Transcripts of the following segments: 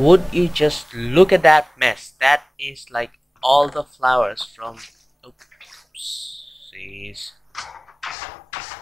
Would you just look at that mess? That is like all the flowers from oopsies.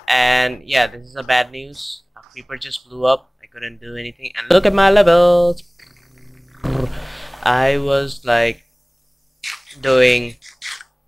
And yeah, this is a bad news. A creeper just blew up. I couldn't do anything. And look at my levels. I was like doing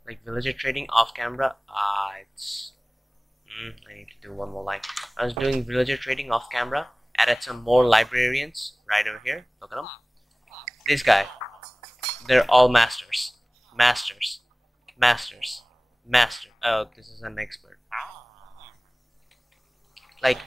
like villager trading off camera. Ah, it's. Mm, I need to do one more line. I was doing villager trading off camera. Added some more librarians right over here. Look at them. This guy. They're all masters. Masters. Masters. Master. Oh, this is an expert. Like,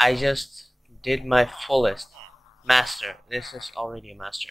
I just did my fullest. Master. This is already a master.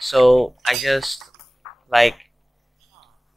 So, I just, like,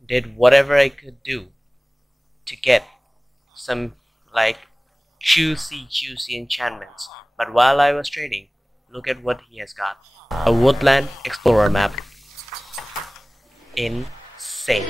did whatever I could do to get some like juicy juicy enchantments but while I was trading look at what he has got. A woodland explorer map. Insane.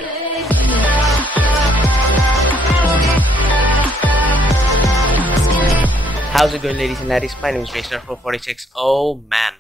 How's it going ladies and laddies my name is Racestar446 oh man.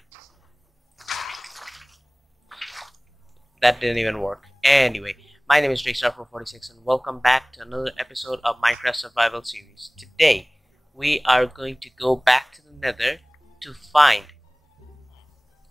That didn't even work. Anyway my name is Drakestar446 and welcome back to another episode of Minecraft Survival Series. Today, we are going to go back to the nether to find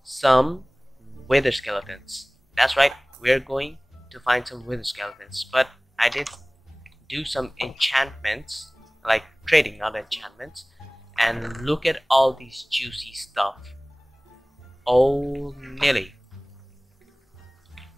some wither skeletons. That's right, we're going to find some wither skeletons. But I did do some enchantments, like trading, not enchantments. And look at all these juicy stuff. Oh, Nilly.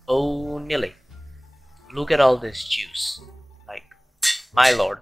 Oh, Nilly look at all this juice like my lord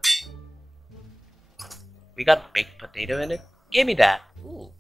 we got baked potato in it. Give me that. Ooh.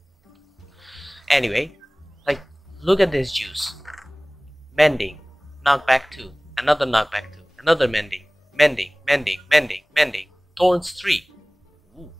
anyway like look at this juice. Mending. Knockback 2 another knockback 2 another mending. Mending mending mending mending. Thorns 3 Ooh.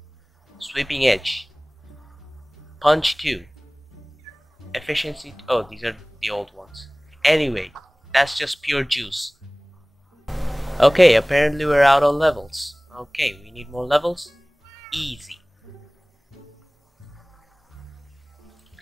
sweeping edge. Punch 2 efficiency oh these are the old ones. Anyway that's just pure juice. Okay, apparently we're out of levels. Okay, we need more levels. Easy.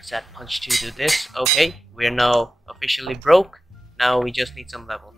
Set punch to do this. Okay, we're now officially broke. Now we just need some level.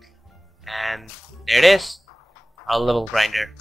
And there it is. Our level grinder.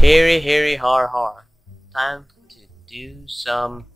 Hairy, hairy, har, har. Time to do some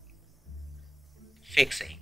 fixing.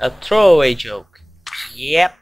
A throwaway joke. Yep.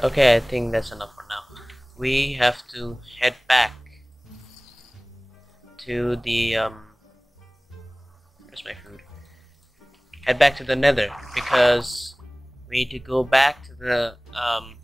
Okay, I think that's enough for now. We have to head back to the um where's my food? Head back to the nether because we need to go back to the um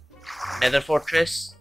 nether fortress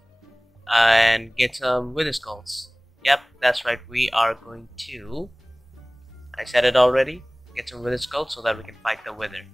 and get some wither skulls. Yep, that's right, we are going to I said it already get some wither skulls so that we can fight the wither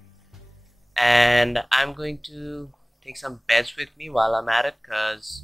and I'm going to take some beds with me while I'm at it because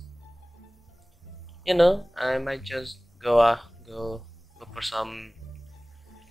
you know I might just go uh, go look for some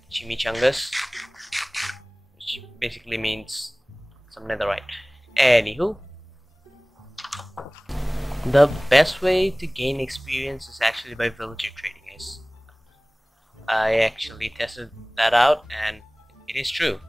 chimichangas which basically means some netherite anywho the best way to gain experience is actually by villager trading guys I actually tested that out and it is true.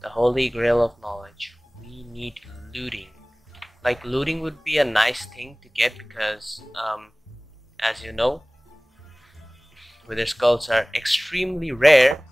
The holy grail of knowledge. We need looting. Like looting would be a nice thing to get because um, as you know wither skulls are extremely rare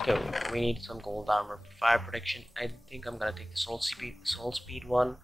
Okay, we need some gold armor, fire protection. I think I'm gonna take the soul speed, soul speed one.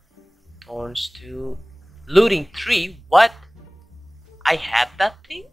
Thorns two, looting three. What? I had that thing?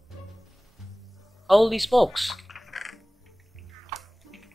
Holy smokes.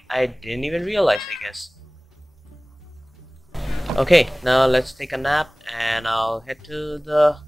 I didn't even realize, I guess. Okay, now let's take a nap and I'll head to the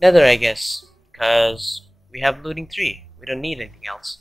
nether, I guess. Because we have looting 3. We don't need anything else.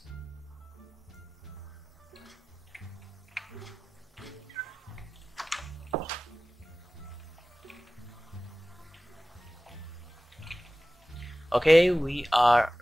okay we are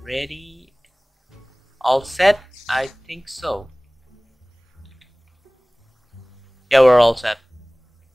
ready all set I think so yeah we're all set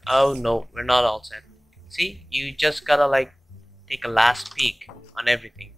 Oh no, we're not all set. See, you just gotta like take a last peek on everything.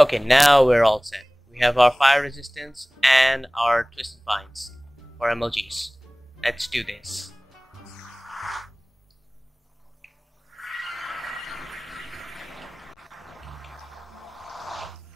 Okay, now we're all set. We have our fire resistance and our twisted vines for MLGs. Let's do this.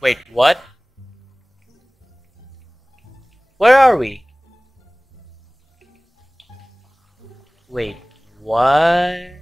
Wait, what? Where are we? Wait, what?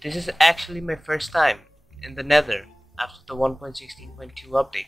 This is actually my first time in the nether after the 1.16.2 update.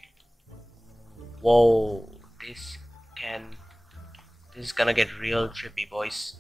Whoa, this can this is gonna get real trippy boys.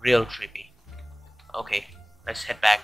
Real trippy. Okay, let's head back.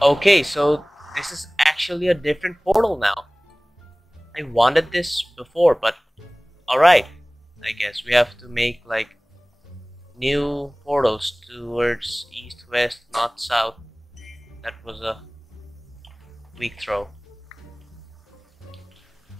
Okay, so this is actually a different portal now. I wanted this before, but alright. I guess we have to make like new portals towards east, west, north, south. That was a weak throw.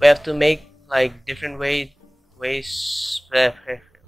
We have to make like different way, ways. We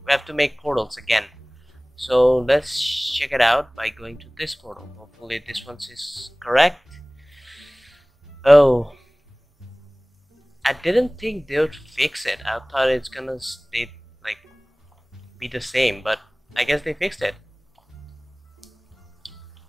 have to make portals again. So let's check it out by going to this portal. Hopefully this one is correct. Oh, I didn't think they would fix it. I thought it's gonna stay like be the same, but I guess they fixed it.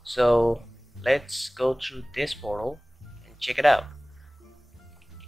So let's go through this portal and check it out.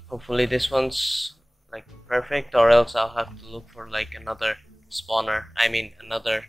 Hopefully this one's like perfect or else I'll have to look for like another spawner. I mean another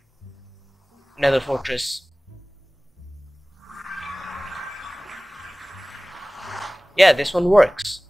nether fortress. Yeah, this one works.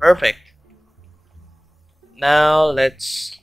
Perfect. Now let's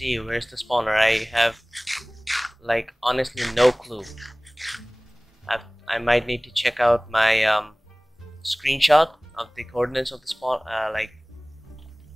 see where's the spawner? I have like honestly no clue. I've, I might need to check out my um, screenshot of the coordinates of the spawn uh, like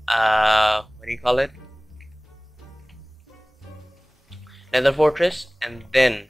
uh, what do you call it? Nether fortress and then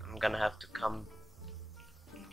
I'm gonna have to come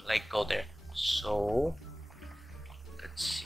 like go there. So let's see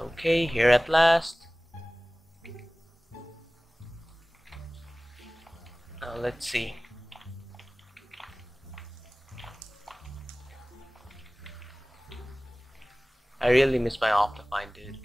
Okay, here at last. Now let's see. I really miss my Optifine, dude.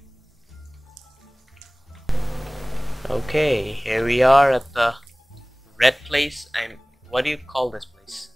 Okay, here we are at the red place. I'm. What do you call this place?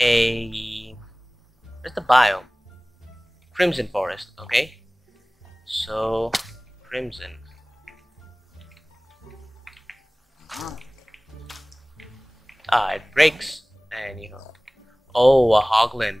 A. Where's the biome? Crimson Forest. Okay. So, Crimson. Ah, it breaks. Anyhow. Oh, a Hoglin.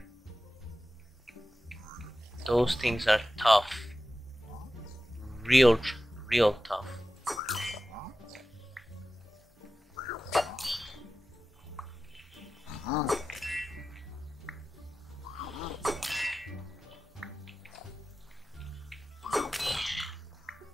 Those things are tough. Real, real tough.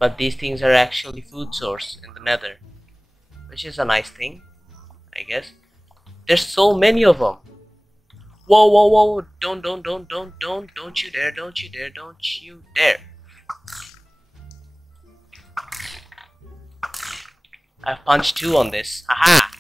But these things are actually food source in the nether which is a nice thing I guess. There's so many of them whoa whoa whoa don't don't don't don't don't don't you dare don't you dare don't you dare. I've punched two on this. Haha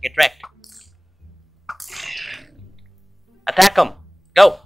get wrecked. Attack them go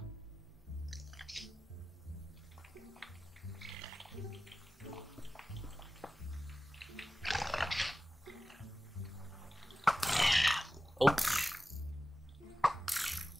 Oh.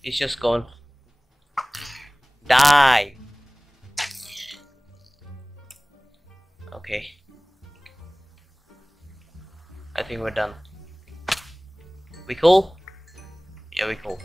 He's just gone. Die! Okay. I think we're done. We cool? Yeah, we cool.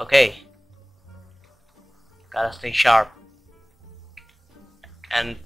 Okay. Gotta stay sharp. And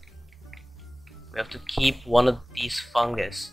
we have to keep one of these fungus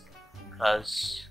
because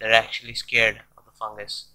they're actually scared fungus.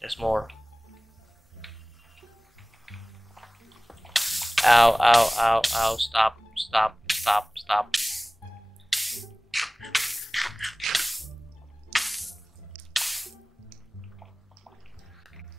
There's more. Ow, ow, ow, ow, stop, stop, stop, stop.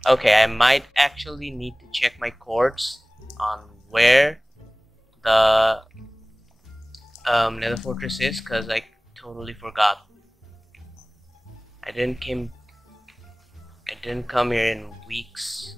Okay, I might actually need to check my coords on where the um, Nether Fortress is because I totally forgot. I didn't came I didn't come here in weeks.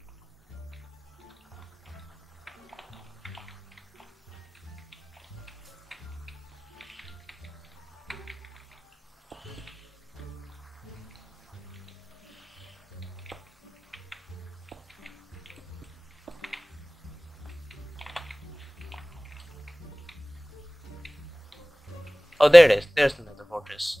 Oh, there it is. There's another Fortress.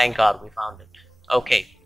Thank God we found it. Okay.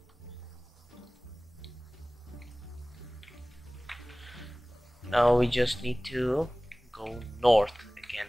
Now we just need to go north again.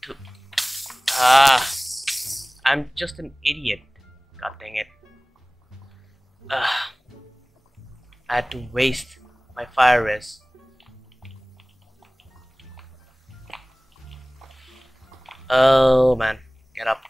To ah, I'm just an idiot. God dang it. Ah, I had to waste my fire res. Oh man, get up.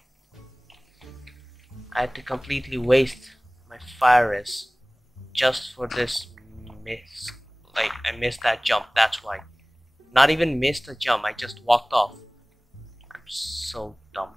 I had to completely waste my fire just for this miss. Like, I missed that jump, that's why. Not even missed a jump, I just walked off. I'm so dumb.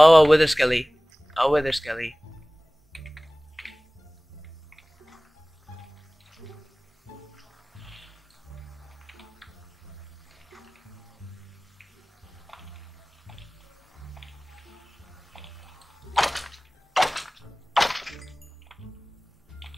Oh, a wither skelly. A wither skelly.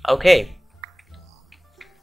Okay.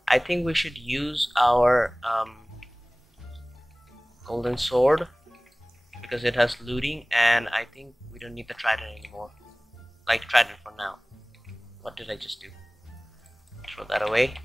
I think we should use our um, golden sword because it has looting and I think we don't need the trident anymore. Like trident for now. What did I just do? Throw that away.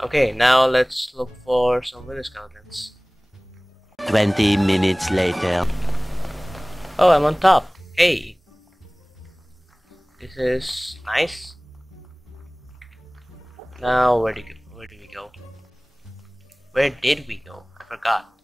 Okay now let's look for some wither skeletons. 20 minutes later. oh I'm on top. Hey. This is nice. Now where did where do we go? Where did we go? I forgot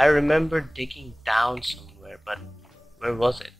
I remember digging down somewhere, but where was it?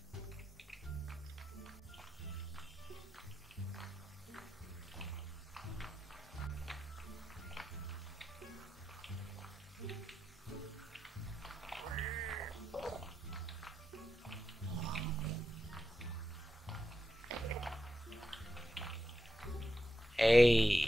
Hey,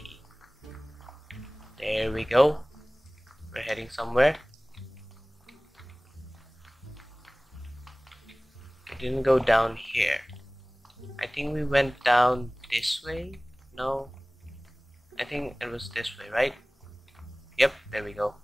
there we go. We're heading somewhere. Didn't go down here. I think we went down this way. No. I think it was this way, right? Yep, there we go.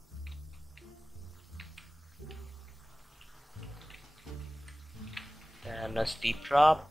Then a steep drop.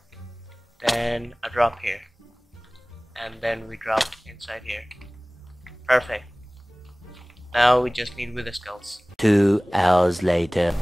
Then a drop here. And then we drop inside here. Perfect. Now we just need wither skulls. Two hours later.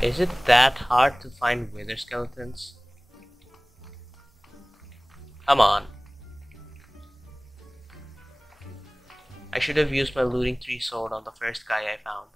Is it that hard to find wither skeletons? Come on. I should have used my looting three sword on the first guy I found.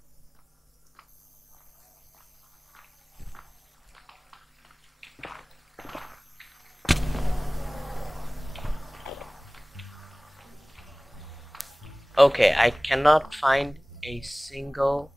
Okay, I cannot find a single,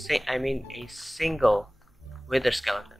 si I mean a single wither skeleton.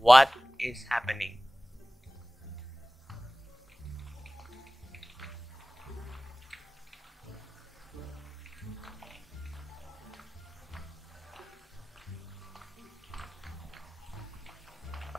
What is happening?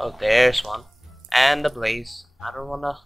Oh, there's one. And the blaze. I don't wanna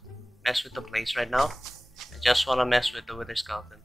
mess with the blaze right now. I just wanna mess with the wither skeleton.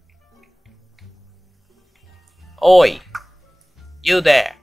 Oi! You there!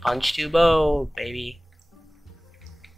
Punch to bow, baby.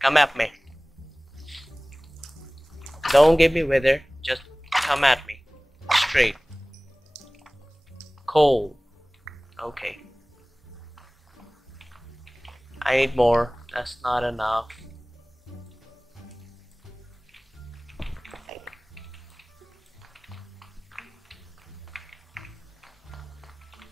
Come at me. Don't give me wither, just come at me. Straight. Coal. Okay. I need more. That's not enough.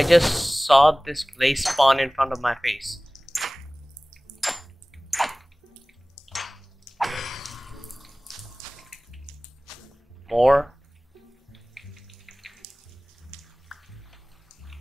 I just saw this place spawn in front of my face. More.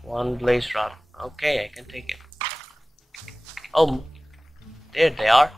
One blaze rod. Okay, I can take it. Oh, there they are.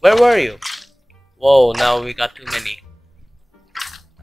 Where were you? Whoa, now we got too many.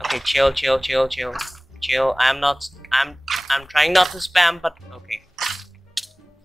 Okay, chill, chill, chill, chill, chill. I'm not. I'm. I'm trying not to spam, but okay.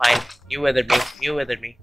Fine. You withered me. You withered me.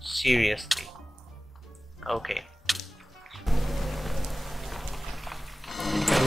Seriously. Okay.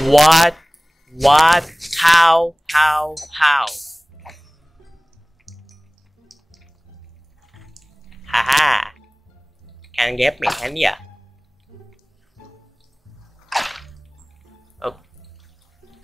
What? What? How? How? How? Haha. Can't get me, can ya?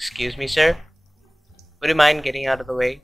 Excuse me, sir? Would you mind getting out of the way?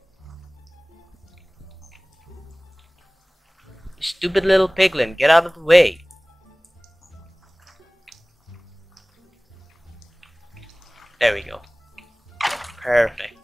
Stupid little piglin, get out of the way. There we go. Perfect.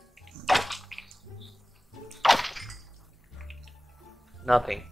Nothing.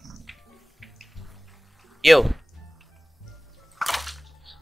You.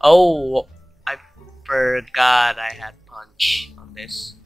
Oh, I forgot I had punch this.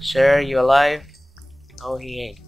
Sir, you alive? Oh, he ain't.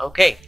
Okay.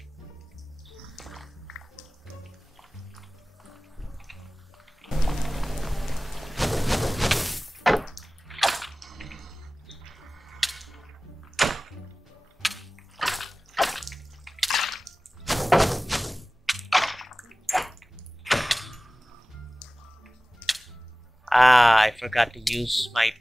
Forgot to use my...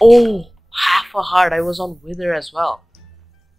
Oh, half a heart. I was on Wither as well.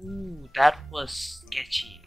Ooh, that was sketchy.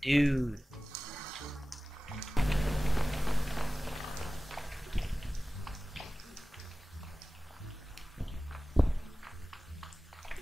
Dude.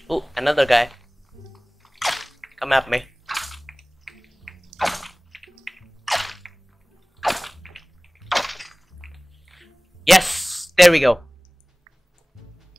Oh, another guy. Come at me. Yes! There we go.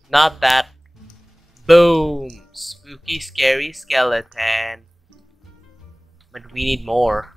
Not that. Boom! Spooky, scary skeleton. But we need more.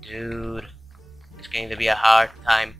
Dude. It's going to be a hard time.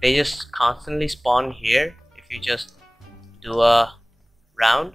They just constantly spawn here if you just do a round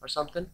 or something.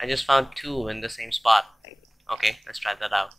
I just found two in the same spot. Okay, let's try that out.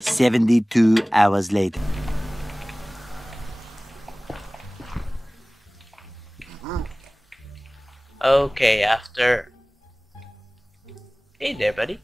72 hours later. Okay, after... Hey there, buddy.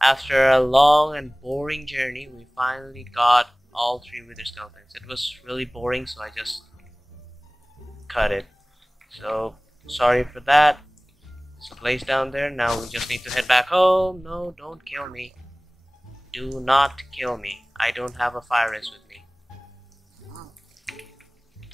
After a long and boring journey, we finally got all three wither skeletons. It was really boring, so I just cut it. So, sorry for that. There's a place down there. Now we just need to head back home. No, don't kill me. Do not kill me. I don't have a fire res with me.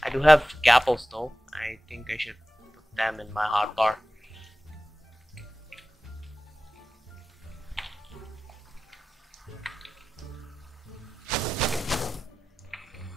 I do have gapples though. I think I should put them in my hotbar.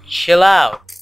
Chill out.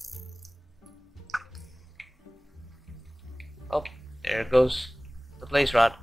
Oh, there goes the blaze rod.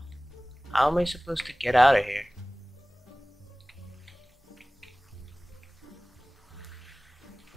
How am I supposed to get out of here?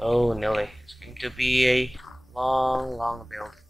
Oh, Nelly. It's going to be a long, long build.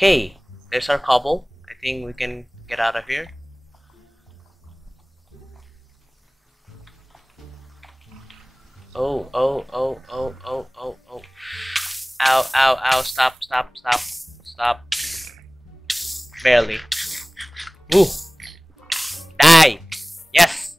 Okay, there's our cobble. I think we can get out of here. Oh, oh, oh, oh, oh, oh, oh. Ow, ow, ow, stop, stop, stop, stop. Barely. Ooh. Die! Yes!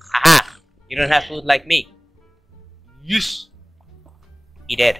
Haha! You don't have food like me. Yes! He did.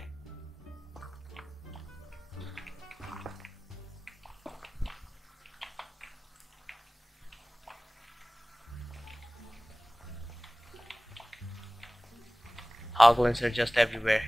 Hoglins are just everywhere.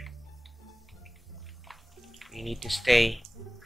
We need to stay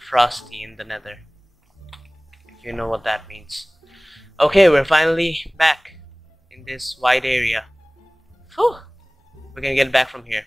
frosty in the nether. If you know what that means. Okay, we're finally back in this wide area. Whew. We can get back from here.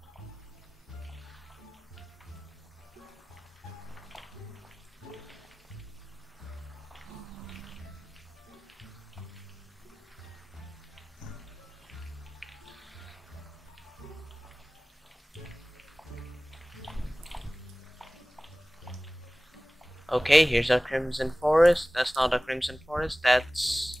Okay, here's our Crimson Forest. That's not a Crimson Forest, that's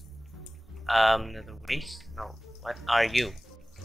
um the waste. No, what are you?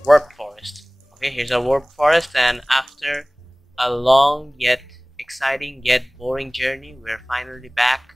Warp Forest. Okay, here's our Warp Forest, and after a long yet exciting yet boring journey, we're finally back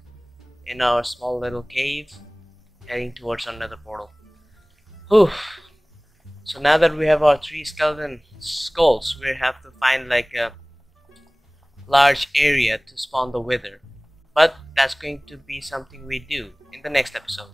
in our small little cave, heading towards another portal. Whew. So now that we have our three skeleton skulls, we have to find like a large area to spawn the wither but that's going to be something we do in the next episode.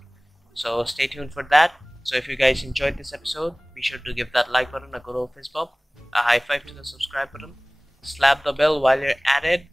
So stay tuned for that. So if you guys enjoyed this episode be sure to give that like button a good old fist bump a high five to the subscribe button slap the bell while you're at it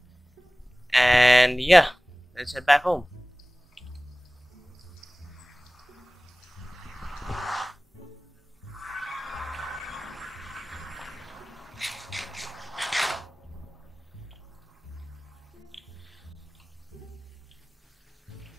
and yeah let's head back home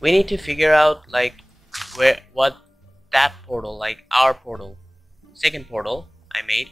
we need to figure out like where what that portal like our portal second portal I made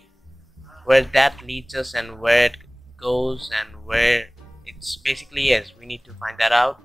where that leads us and where it goes and where it's basically is. We need to find that out.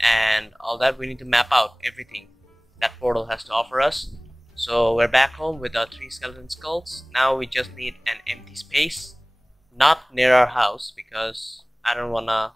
And all that we need to map out everything that portal has to offer us. So we're back home with our three skeleton skulls. Now we just need an empty space. Not near our house because I don't wanna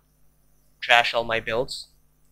trash all my builds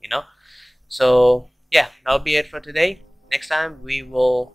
you know so yeah that'll be it for today. Next time we will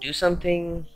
do something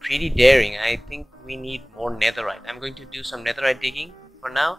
pretty daring. I think we need more netherite. I'm going to do some netherite digging for now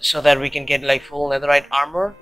so that we can get like full netherite armor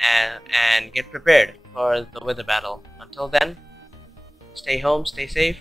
and, and get prepared for the wither battle. Until then stay home stay safe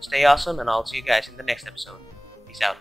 stay awesome and I'll see you guys in the next episode. Peace out